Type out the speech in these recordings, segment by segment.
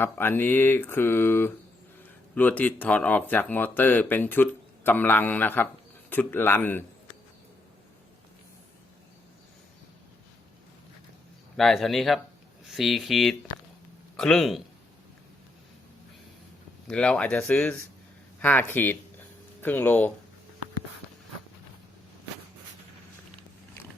ครับ อันนี้คือลวดที่ถอดออกจากมอเตอร์เป็นชุดกำลังนะครับ ชุดลัน ได้เท่านี้ครับสี่ขีดครึ่งเดี๋ยวเราอาจจะซื้อห้าขีดครึ่งโล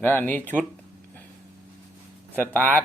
แล้วอันนี้ชุด สตาร์ท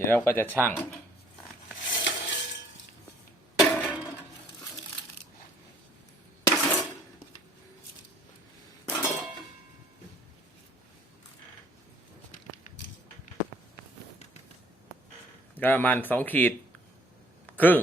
ดี๋ยวเราก็จะช่างก็ประมาณสองขีด ครึ่ง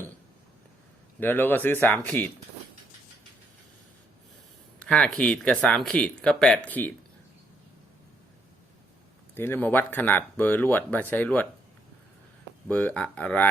เดี๋ยวเราก็ซื้อสามขีดห้าขีดกับสามขีดก็แปดขีด ทีนี้มาวัดขนาดเบอร์ลวดว่าใช้ลวด เบอร์อะไร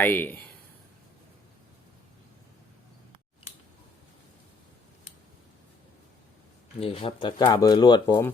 นี่ครับตะกร้าเบอร์ลวดผม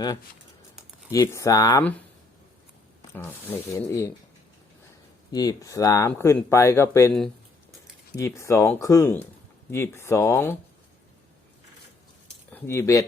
นะยี่สิบสามอ่าวไม่เห็นอีกยี่สิบสามขึ้นไปก็เป็นยี่สิบสองครึ่งยี่สิบสองยี่สิบเอ็ด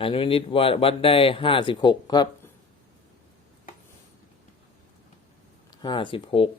อนนี้นิดวัดวัดได้ห้าสิบหกครับห้าสิบหก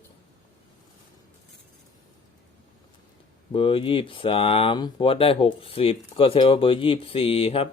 เบอร์ยี่สามวัดได้หกสิบก็แสดงว่าเบอร์ยี่สี่ครับ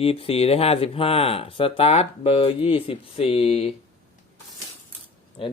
ยี่สี่ได้ห้าสิบห้าสตาร์ทเบอร์ยี่สิบสี่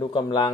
ดูกำลัง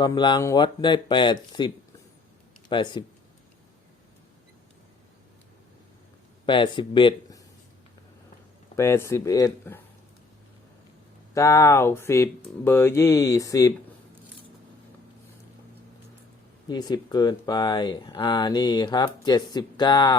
กำลังวัดได้แปดสิบ แปดสิบแปดสิบเอ็ดแปดสิบเอ็ดเก้าสิบเบอร์ยี่สิบยี่สิบเกินไป อ่า นี่ครับเจ็ดสิบเก้า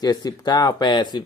เจ็ดสิบเก้าแปดสิบ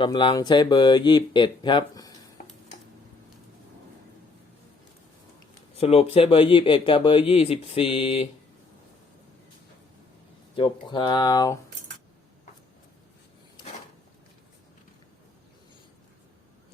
กำลังใช้เบอร์ยี่สิบเอ็ดครับ สรุปใช้เบอร์ยี่สิบเอ็ดกับเบอร์ยี่สิบสี่จบข่าว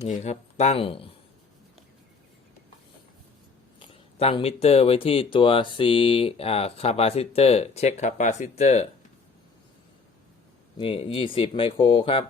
นี่ครับตั้ง ตั้งมิเตอร์ไว้ที่ตัว C อ่าคาปาซิเตอร์ เช็คคาปาซิเตอร์ นี่ยี่สิบไมโครครับ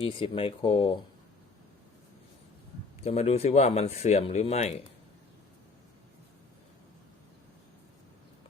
ยี่สิบไมโคร จะมาดูซิว่ามันเสื่อมหรือไม่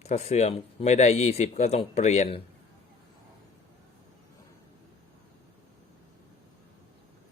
ถ้าเสื่อมไม่ได้ยี่สิบก็ต้องเปลี่ยน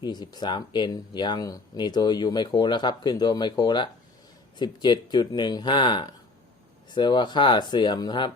ยี่สิบสามเอ็นยัง นี่ตัวอยู่ไมโครแล้วครับ ขึ้นตัวไมโครละสิบเจ็ดจุดหนึ่งห้าเสือว่าค่าเสื่อมนะครับ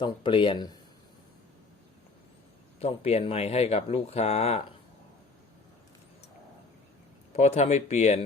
ต้องเปลี่ยน ต้องเปลี่ยนใหม่ให้กับลูกค้า เพราะถ้าไม่เปลี่ยน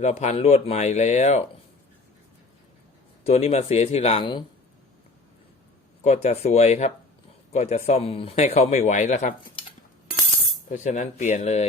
เราพันลวดใหม่แล้ว ตัวนี้มาเสียทีหลัง ก็จะซวยครับ ก็จะซ่อมให้เขาไม่ไหวแล้วครับ เพราะฉะนั้นเปลี่ยนเลย